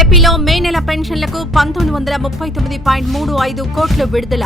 ఏపీలో మే నెల పెన్షన్లకు పంతొమ్మిది వందల ముప్పై తొమ్మిది పాయింట్ మూడు ఐదు కోట్లు విడుదల.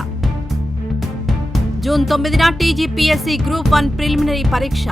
జూన్ తొమ్మిదిన టీజీపీఎస్సీ గ్రూప్ వన్ ప్రిలిమినరీ పరీక్ష.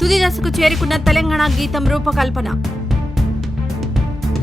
తుది దశకు చేరుకున్న తెలంగాణ గీతం రూపకల్పన.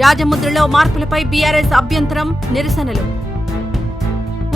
రాజముద్రలో మార్పులపై బీఆర్ఎస్ అభ్యంతరం నిరసనలు.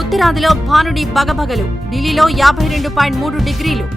ఉత్తరాదిలో భానుడి బగబగలు ఢిల్లీలో యాభై రెండు పాయింట్ మూడు డిగ్రీలు.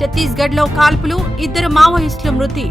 ఛత్తీస్గఢ్లో కాల్పులు ఇద్దరు మావోయిస్టులు మృతి.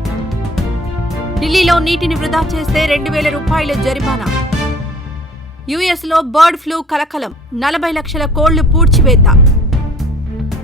ఢిల్లీలో నీటిని వృధా చేస్తే రెండు వేల రూపాయల జరిమానా. యుఎస్లో బర్డ్ ఫ్లూ కలకలం నలభై లక్షల కోళ్ళు పూడ్చివేత.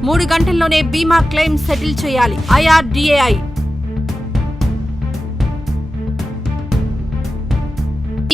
మూడు గంటల్లోనే బీమా క్లెయిమ్ సెటిల్ చేయాలి ఐఆర్డీఏఐ.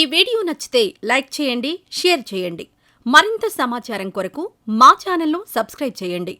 ఈ వీడియో నచ్చితే లైక్ చేయండి షేర్ చేయండి. మరింత సమాచారం కొరకు మా ఛానల్ను సబ్స్క్రైబ్ చేయండి.